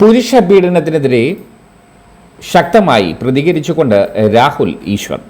പുരുഷ പീഡനത്തിനെതിരെ ശക്തമായി പ്രതികരിച്ചുകൊണ്ട് രാഹുൽ ഈശ്വർ.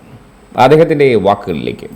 അദ്ദേഹത്തിന്റെ വാക്കുകളിലേക്ക്.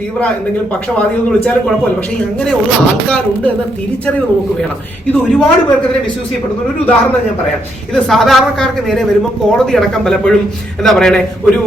തീവ്ര എന്തെങ്കിലും പക്ഷവാദികൾ എന്ന് വിളിച്ചാലും കുഴപ്പമില്ല. പക്ഷേ അങ്ങനെയുള്ള ആൾക്കാരുണ്ട് എന്ന തിരിച്ചറിവ് നമുക്ക് വേണം. ഇത് ഒരുപാട് പേർക്കെതിരെ മിസ്യൂസ് ചെയ്യപ്പെടുന്ന ഒരു ഉദാഹരണം ഞാൻ പറയാം. ഇത് സാധാരണക്കാർക്ക് നേരെ വരുമ്പോൾ കോടതി അടക്കം പലപ്പോഴും എന്താ പറയണേ? ഒരു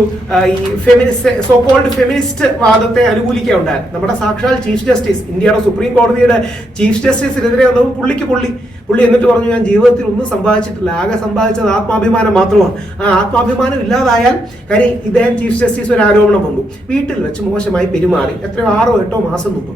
ഈ ഫെമിനിസ്റ്റ് സോ കോൾഡ് ഫെമിനിസ്റ്റ് വാദത്തെ അനുകൂലിക്കുകയുണ്ടായിരുന്നു നമ്മുടെ സാക്ഷാൽ ചീഫ് ജസ്റ്റിസ് ഇന്ത്യയുടെ സുപ്രീം കോടതിയുടെ ചീഫ് ജസ്റ്റിസിനെതിരെ വന്നപ്പോൾ പുള്ളിക്ക് പുള്ളി. പുള്ളി എന്നിട്ട് പറഞ്ഞു ഞാൻ ജീവിതത്തിൽ ഒന്നും സമ്പാദിച്ചിട്ടില്ല. ആകെ സമ്പാദിച്ചത് ആത്മാഭിമാനം മാത്രമാണ്. ആ ആത്മാഭിമാനം ഇല്ലാതായാൽ കാര്യം ഇദ്ദേഹം ചീഫ് ജസ്റ്റിസ് ഒരു ആരോപണം വന്നു. വീട്ടിൽ വെച്ച് മോശമായി പെരുമാറി. എത്രയോ ആറോ എട്ടോ മാസം മുമ്പ്.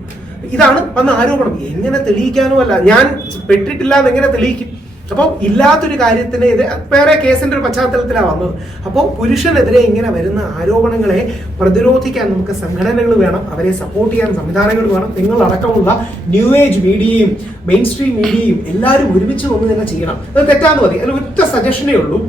ഇതാണ് വന്ന ആരോപണം. എങ്ങനെ തെളിയിക്കാനോ അല്ല. ഞാൻ പെട്ടിട്ടില്ല എന്ന് എങ്ങനെ തെളിയിക്കും? അപ്പോൾ ഇല്ലാത്തൊരു കാര്യത്തിന് ഇത് വേറെ കേസിന്റെ ഒരു പശ്ചാത്തലത്തിലാണ് വന്നത്. അപ്പോൾ പുരുഷനെതിരെ ഇങ്ങനെ വരുന്ന ആരോപണങ്ങളെ പ്രതിരോധിക്കാൻ നമുക്ക് സംഘടനകൾ വേണം അവരെ സപ്പോർട്ട് ചെയ്യാൻ സംവിധാനങ്ങൾ വേണം. നിങ്ങൾ അടക്കമുള്ള ന്യൂ ഏജ് മീഡിയയും മെയിൻ സ്ട്രീം മീഡിയയും എല്ലാവരും ഒരുമിച്ച് വന്ന് തന്നെ ചെയ്യണം. അത് തെറ്റാന്ന് മതി അതിൽ ഒറ്റ സജഷനേ ഉള്ളൂ.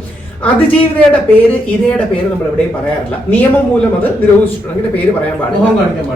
അതിജീവിതയുടെ പേര് ഇരയുടെ പേര് നമ്മൾ എവിടെയും പറയാറില്ല. നിയമം മൂലം അത് നിരോധിച്ചിട്ടുണ്ട്. അങ്ങനെ പേര് പറയാൻ പാടില്ല.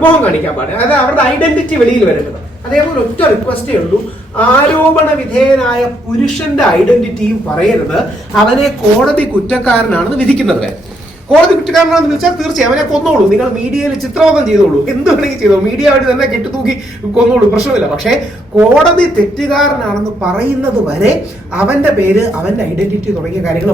മുഖം കാണിക്കാൻ പാടില്ല. അതായത് അവരുടെ ഐഡന്റിറ്റി വെളിയിൽ വരരുത് അതേപോലെ ഒറ്റ റിക്വസ്റ്റേ ഉള്ളൂ. ആരോപണ വിധേയനായ പുരുഷന്റെ ഐഡന്റിറ്റിയും പറയരുത്. അവനെ കോടതി കുറ്റക്കാരനാണെന്ന് വിധിക്കുന്നത് വരെ കോടതി കുറ്റക്കാരനാണെന്ന് ചോദിച്ചാൽ തീർച്ചയായും അവനെ കൊന്നോളൂ. നിങ്ങൾ മീഡിയയിൽ ചിത്രവധം ചെയ്തോളൂ. എന്ത് വേണമെങ്കിൽ ചെയ്തോ മീഡിയ വഴി തന്നെ കെട്ടിത്തൂക്കി കൊന്നോളൂ. പ്രശ്നമില്ല. പക്ഷേ കോടതി തെറ്റുകാരനാണെന്ന് പറയുന്നത് വരെ അവന്റെ പേര് അവന്റെ ഐഡന്റിറ്റി തുടങ്ങിയ കാര്യങ്ങൾ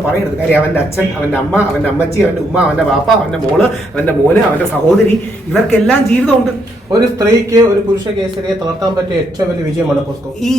പറയരുത്. കാര്യം അവന്റെ അച്ഛൻ അവന്റെ അമ്മ അവന്റെ അമ്മച്ചി അവന്റെ ഉമ്മ അവന്റെ ബാപ്പ അവന്റെ മോൾ അവന്റെ മോന് അവന്റെ സഹോദരി ഇവർക്കെല്ലാം ജീവിതമുണ്ട്. ഒരു സ്ത്രീക്ക് ഒരു പുരുഷ കേസിനെ തളർത്താൻ പറ്റിയ ഏറ്റവും വലിയ വിജയമാണ് പുസ്തകം ഈ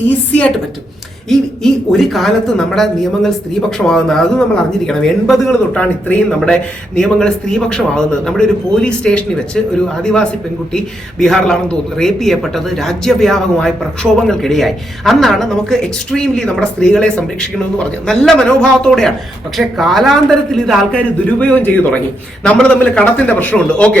ഈസി ആയിട്ട് പറ്റും. ഈ ഈ ഒരു കാലത്ത് നമ്മുടെ നിയമങ്ങൾ സ്ത്രീപക്ഷമാകുന്നത് അത് നമ്മൾ അറിഞ്ഞിരിക്കണം. എൺപതുകൾ തൊട്ടാണ് ഇത്രയും നമ്മുടെ നിയമങ്ങൾ സ്ത്രീപക്ഷമാകുന്നത്. നമ്മുടെ ഒരു പോലീസ് സ്റ്റേഷനിൽ വെച്ച് ഒരു ആദിവാസി പെൺകുട്ടി ബീഹാറിലാണെന്ന് തോന്നുന്നു. റേപ്പ് ചെയ്യപ്പെട്ടത് രാജ്യവ്യാപകമായ പ്രക്ഷോഭങ്ങൾക്കിടയായി. അന്നാണ് നമുക്ക് എക്സ്ട്രീംലി നമ്മുടെ സ്ത്രീകളെ സംരക്ഷിക്കണമെന്ന് പറഞ്ഞു നല്ല മനോഭാവത്തോടെയാണ്. പക്ഷെ കാലാന്തരത്തിൽ ഇത് ആൾക്കാർ ദുരുപയോഗം ചെയ്തു തുടങ്ങി. നമ്മൾ തമ്മിൽ കടത്തിന്റെ പ്രശ്നമുണ്ട്. ഓക്കെ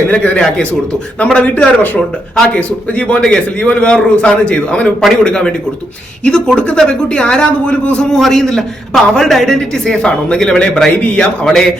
നിനക്കെതിരെ ആ കേസ് കൊടുത്തു. നമ്മുടെ വീട്ടുകാർ പ്രശ്നമുണ്ട്. ആ കേസ് കൊടുത്തു. ജീവോന്റെ കേസിൽ ജീവൻ വേറൊരു സാധനം ചെയ്തു. അവന് പണി കൊടുക്കാൻ വേണ്ടി കൊടുത്തു. ഇത് കൊടുക്കുന്ന പെൺകുട്ടി ആരാന്ന് പോലും പൊതുസമൂഹം അറിയുന്നില്ല. അപ്പൊ അവളുടെ ഐഡന്റിറ്റി സേഫ് ആണ്. ഒന്നെങ്കിൽ അവളെ ബ്രൈബ് ചെയ്യാം അവളെ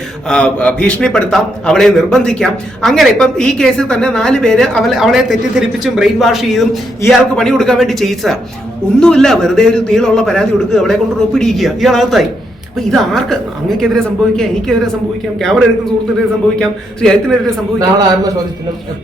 ഭീഷണിപ്പെടുത്താം അവളെ നിർബന്ധിക്കാം. അങ്ങനെ ഇപ്പം ഈ കേസിൽ തന്നെ നാല് പേര് അവളെ അവളെ തെറ്റിദ്ധരിപ്പിച്ചും ബ്രെയിൻ വാഷ് ചെയ്തും ഇയാൾക്ക് പണി കൊടുക്കാൻ വേണ്ടി ചെയ്യിച്ചതാണ് ഒന്നുമില്ല വെറുതെ ഒരു നീളമുള്ള പരാതി കൊടുക്കുക അവളെ കൊണ്ട് ഒപ്പിടിയിക്കുക. ഇയാൾ അകത്തായി. അപ്പൊ ഇത് ആർക്ക് അങ്ങക്കെതിരെ സംഭവിക്കാം എനിക്കെതിരെ സംഭവിക്കാം ക്യാമറ എടുക്കുന്ന സുഹൃത്തിനെതിരെ സംഭവിക്കാം ശ്രീ അയത്തിനെതിരെ സംഭവിക്കാം.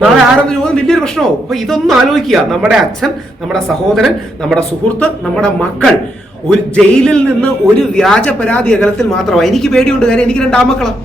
നാളെ ആരെന്ന് ചോദ്യം വലിയൊരു പ്രശ്നമാവും. അപ്പൊ ഇതൊന്നും ആലോചിക്കുക. നമ്മുടെ അച്ഛൻ നമ്മുടെ സഹോദരൻ നമ്മുടെ സുഹൃത്ത് നമ്മുടെ മക്കൾ ഒരു ജയിലിൽ നിന്ന് ഒരു വ്യാജ പരാതി അകലത്തിൽ മാത്രമാണ് എനിക്ക് പേടിയുണ്ട് കാര്യം എനിക്ക് രണ്ടാമക്കളാണ്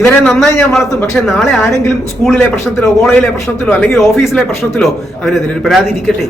ഇവരെ നന്നായി ഞാൻ വളർത്തും. പക്ഷെ നാളെ ആരെങ്കിലും സ്കൂളിലെ പ്രശ്നത്തിലോ കോളേജിലെ പ്രശ്നത്തിലോ അല്ലെങ്കിൽ ഓഫീസിലെ പ്രശ്നത്തിലോ അവനെതിരെ ഒരു പരാതി ഇരിക്കട്ടെ.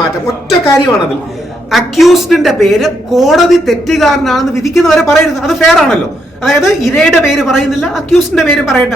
മാറ്റം. ഒറ്റ കാര്യമാണതിൽ. അക്യൂസ്ഡിന്റെ പേര് കോടതി തെറ്റുകാരനാണെന്ന് വിധിക്കുന്നവരെ പറയരുത്. അത് ഫെയർ ആണല്ലോ. അതായത് ഇരയുടെ പേര് പറയുന്നില്ല അക്യൂസ്ഡിന്റെ പേര് പറയണ്ട.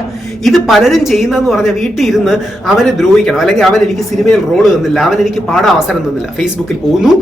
ഇത് പലരും ചെയ്യുന്നതെന്ന് പറഞ്ഞാൽ വീട്ടിൽ ഇരുന്ന് അവനെ ദ്രോഹിക്കണം. അല്ലെങ്കിൽ അവൻ എനിക്ക് സിനിമയിൽ റോൾ തന്നില്ല അവൻ എനിക്ക് പാടാൻ അവസരം തന്നില്ല. ഫേസ്ബുക്കിൽ പോകുന്നു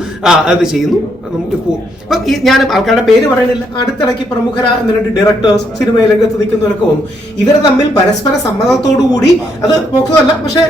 അത് ചെയ്യുന്നു. നമുക്ക് പോകും അപ്പൊ ഞാൻ ആൾക്കാരുടെ പേര് പറയുന്നില്ല. അടുത്തിടയ്ക്ക് പ്രമുഖരാ എന്ന് രണ്ട് ഡയറക്ടേഴ്സ് സിനിമ രംഗത്ത് നിൽക്കുന്നവരൊക്കെ വന്നു. ഇവർ തമ്മിൽ പരസ്പര സമ്മതത്തോടു കൂടി അത് പോക്കതല്ല പക്ഷേ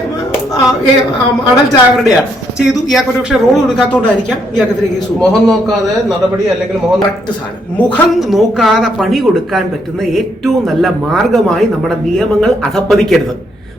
അഡൽറ്റ് ആയവരുടെയാണ് ചെയ്തു ഇയാൾക്ക് ഒരു പക്ഷേ റോൾ കൊടുക്കാത്തോണ്ടായിരിക്കാം ഇയാൾക്കെതിരെ കേസ് മുഖം നോക്കാതെ നടപടി അല്ലെങ്കിൽ മുഖം കറക്റ്റ് സാധനം. മുഖം നോക്കാതെ പണി കൊടുക്കാൻ പറ്റുന്ന ഏറ്റവും നല്ല മാർഗമായി നമ്മുടെ നിയമങ്ങൾ അധപ്പതിക്കരുത്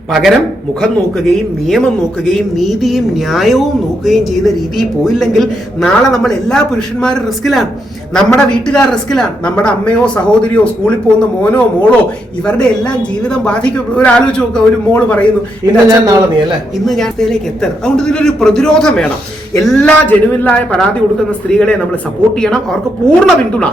പകരം മുഖം നോക്കുകയും നിയമം നോക്കുകയും നീതിയും ന്യായവും നോക്കുകയും ചെയ്യുന്ന രീതിയിൽ പോയില്ലെങ്കിൽ നാളെ നമ്മൾ എല്ലാ പുരുഷന്മാരും റിസ്കിലാണ് നമ്മുടെ വീട്ടുകാർ റിസ്കിലാണ് നമ്മുടെ അമ്മയോ സഹോദരിയോ സ്കൂളിൽ പോകുന്ന മോനോ മോളോ ഇവരുടെ എല്ലാം ജീവിതം ബാധിക്കും. ഒരു ആലോചിച്ച് നോക്കുക ഒരു മോൾ പറയുന്നു ഇന്ന് ഞാൻ നാളെ ഇന്ന് ഞാൻ ഇതിലേക്ക് എത്തരുത്. അതുകൊണ്ട് ഇതിനൊരു പ്രതിരോധം വേണം. എല്ലാ ജനുവിനായ പരാതി കൊടുക്കുന്ന സ്ത്രീകളെ നമ്മൾ സപ്പോർട്ട് ചെയ്യണം. അവർക്ക് പൂർണ പിന്തുണ.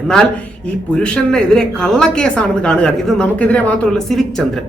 എന്നാൽ ഈ പുരുഷനെതിരെ കള്ളക്കേസാണെന്ന് കാണുക ഇത് നമുക്കെതിരെ മാത്രമല്ല സിവിക് ചന്ദ്രൻ.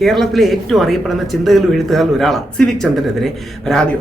കേരളത്തിലെ ഏറ്റവും അറിയപ്പെടുന്ന ചിന്തകളിലും എഴുത്തുകാരിൽ ഒരാളാണ് സിവിക് ചന്ദ്രനെതിരെ പരാതിയോ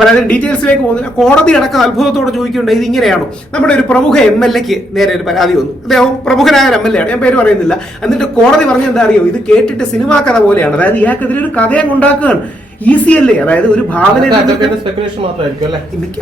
പരാതി ഡീറ്റെയിൽസിലേക്ക് പോകുന്നില്ല. കോടതി അടക്കം അത്ഭുതത്തോടെ ചോദിക്കുന്നുണ്ട് ഇത് ഇങ്ങനെയാണോ? നമ്മുടെ ഒരു പ്രമുഖ എം എൽ എക്ക് നേരെ ഒരു പരാതി വന്നു. അദ്ദേഹം പ്രമുഖനായ ഒരു എം എൽ എ ആണ്. ഞാൻ പേര് പറയുന്നില്ല. എന്നിട്ട് കോടതി പറഞ്ഞ എന്താ അറിയോ? ഇത് കേട്ടിട്ട് സിനിമാ കഥ പോലെയാണ്. അതായത് ഇയാൾക്കെതിരെ ഒരു കഥയും ഉണ്ടാക്കുകയാണ്. ഈസി അല്ലേ അതായത് ഒരു ഭാവന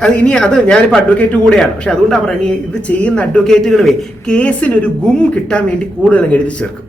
അത് ഇനി അത് ഞാനിപ്പോ അഡ്വക്കേറ്റ് കൂടെയാണ്. പക്ഷെ അതുകൊണ്ടാണ് പറയുന്നത് ഇത് ചെയ്യുന്ന അഡ്വക്കേറ്റുകളുമേ കേസിന് ഒരു ഗും കിട്ടാൻ വേണ്ടി കൂടുതൽ എഴുതി ചേർക്കും.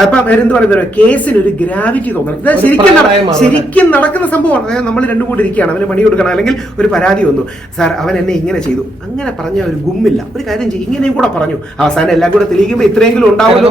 അപ്പൊ അവരെന്ത് പറയുന്നത് കേസിന് ഒരു ഗ്രാവിറ്റി തോന്നണം. ഇത് ശരിക്കും ശരിക്കും നടക്കുന്ന സംഭവമാണ്. അതായത് നമ്മൾ രണ്ടും കൂടി ഇരിക്കുകയാണ്. അവന് പണി കൊടുക്കണം. അല്ലെങ്കിൽ ഒരു പരാതി വന്നു. സാർ അവൻ എന്നെ ഇങ്ങനെ ചെയ്തു. അങ്ങനെ പറഞ്ഞ ഒരു ഗുമ്മില്ല. ഒരു കാര്യം ചെയ്യും. ഇങ്ങനെയും കൂടെ പറഞ്ഞു. അവസാനം എല്ലാം കൂടെ തെളിയിക്കുമ്പോൾ ഇത്രയെങ്കിലും ഉണ്ടാവുമല്ലോ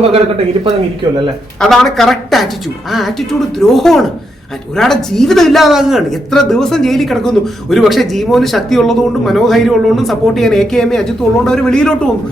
അതാണ് കറക്റ്റ് ആറ്റിറ്റ്യൂഡ് ആ ആറ്റിറ്റ്യൂഡ് ദ്രോഹമാണ്. ഒരാളുടെ ജീവിതം ഇല്ലാതാകുകയാണ്. എത്ര ദിവസം ജയിലിൽ കിടക്കുന്നു. ഒരു പക്ഷേ ജീവന് ശക്തി ഉള്ളതുകൊണ്ടും മനോധൈര്യം ഉള്ളതുകൊണ്ടും സപ്പോർട്ട് ചെയ്യാൻ A K M A Ajith ഉള്ളതുകൊണ്ട് അവർ വെളിയിലോട്ട് പോകുന്നു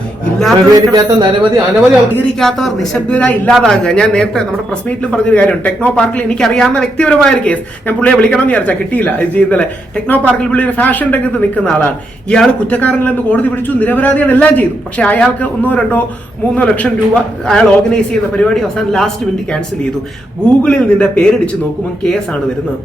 ഇല്ലാത്തവർ നിശബ്ദരായി ഇല്ലാതാകുക. ഞാൻ നേരത്തെ നമ്മുടെ പ്രസ് മീറ്റിലും പറഞ്ഞൊരു കാര്യം ടെക്നോ പാർക്കിൽ എനിക്ക് അറിയാവുന്ന വ്യക്തിപരമായ ഒരു കേസ് ഞാൻ പുള്ളിയെ വിളിക്കണം എന്ന് വിചാരിച്ചാൽ കിട്ടിയില്ല ചെയ്തല്ലേ ടെക്നോ പാർക്കിൽ പുള്ളി ഒരു ഫാഷൻ രംഗത്ത് നിൽക്കുന്ന ആളാണ്. ഇയാൾ കുറ്റക്കാരനിലെന്ന് കോടതി പിടിച്ചു നിരപരാധികൾ എല്ലാം ചെയ്തു. പക്ഷെ അയാൾക്ക് ഒന്നോ രണ്ടോ മൂന്നോ ലക്ഷം രൂപ അയാൾ ഓർഗനൈസ് ചെയ്ത പരിപാടി അവസാനം ലാസ്റ്റ് മിനിറ്റ് ക്യാൻസൽ ചെയ്തു. ഗൂഗിളിൽ നിന്റെ പേരടിച്ച് നോക്കുമ്പോൾ കേസാണ് വരുന്നത്.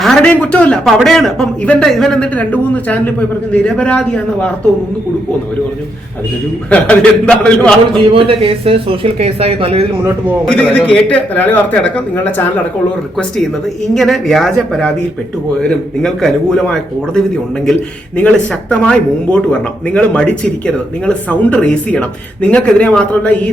ആരുടെയും കുറ്റമല്ല അപ്പൊ അവിടെയാണ്. അപ്പം ഇവന്റെ ഇവൻ എന്നിട്ട് രണ്ടു മൂന്ന് ചാനലിൽ പോയി പറഞ്ഞു നിരപരാധിയാന്ന വാർത്ത ഒന്നും കൊടുക്കുമെന്ന് അവർ പറഞ്ഞു. അതിനൊരു അതിലെന്താണെങ്കിലും ജീവോന്റെ കേസ് സോഷ്യൽ കേസായി നല്ല രീതിയിൽ മുന്നോട്ട് ഇത് ഇത് കേട്ട് മലയാളി വാർത്ത അടക്കം നിങ്ങളുടെ ചാനൽ അടക്കമുള്ളവർ റിക്വസ്റ്റ് ചെയ്യുന്നത് ഇങ്ങനെ വ്യാജ പരാതിയിൽ പെട്ടുപോയവരും നിങ്ങൾക്ക് അനുകൂലമായ കോടതി വിധി ഉണ്ടെങ്കിൽ നിങ്ങൾ ശക്തമായി മുമ്പോട്ട് വരണം. നിങ്ങൾ മടിച്ചിരിക്കരുത്. നിങ്ങൾ സൗണ്ട് റേസ് ചെയ്യണം. നിങ്ങൾക്കെതിരെ മാത്രമല്ല ഈ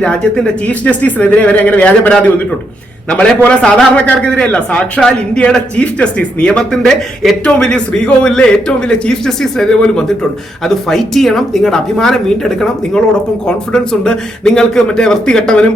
രാജ്യത്തിന്റെ ചീഫ് ജസ്റ്റിസിനെതിരെ വരെ അങ്ങനെ വ്യാജ പരാതി വന്നിട്ടുണ്ട്. നമ്മളെ പോലെ സാധാരണക്കാർക്കെതിരെയല്ല. സാക്ഷാൽ ഇന്ത്യയുടെ ചീഫ് ജസ്റ്റിസ് നിയമത്തിന്റെ ഏറ്റവും വലിയ ശ്രീകോവിലെ ഏറ്റവും വലിയ ചീഫ് ജസ്റ്റിസിനെതിരെ പോലും വന്നിട്ടുണ്ട്. അത് ഫൈറ്റ് ചെയ്യണം നിങ്ങളുടെ അഭിമാനം വീണ്ടെടുക്കണം നിങ്ങളോടൊപ്പം കോൺഫിഡൻസ് ഉണ്ട് നിങ്ങൾക്ക് മറ്റേ വൃത്തികെട്ടവനും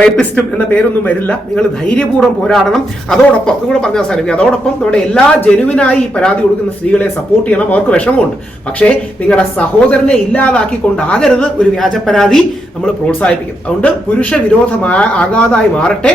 റേപ്പിസ്റ്റും എന്ന പേരൊന്നും വരില്ല. നിങ്ങൾ ധൈര്യപൂർവം പോരാടണം. അതോടൊപ്പം ഇതുകൂടെ പറഞ്ഞ സാധനം അതോടൊപ്പം നമ്മുടെ എല്ലാ ജനുവിനായി ഈ പരാതി കൊടുക്കുന്ന സ്ത്രീകളെ സപ്പോർട്ട് ചെയ്യണം. അവർക്ക് വിഷമമുണ്ട്. പക്ഷേ നിങ്ങളുടെ സഹോദരനെ ഇല്ലാതാക്കിക്കൊണ്ടാകരുത് ഒരു വ്യാജ പരാതി നമ്മൾ പ്രോത്സാഹിപ്പിക്കും. അതുകൊണ്ട് പുരുഷ വിരോധമായ ആകാതായി മാറട്ടെ.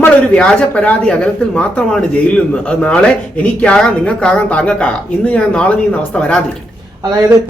നമ്മളൊരു വ്യാജ പരാതി അകലത്തിൽ മാത്രമാണ് ജയിലിൽ നിന്ന്. അത് നാളെ എനിക്കാകാം നിങ്ങൾക്കാകാം താങ്കൾക്കാകാം. ഇന്ന് ഞാൻ നാളെ നീ അവസ്ഥ വരാതിരിക്കും. അതായത്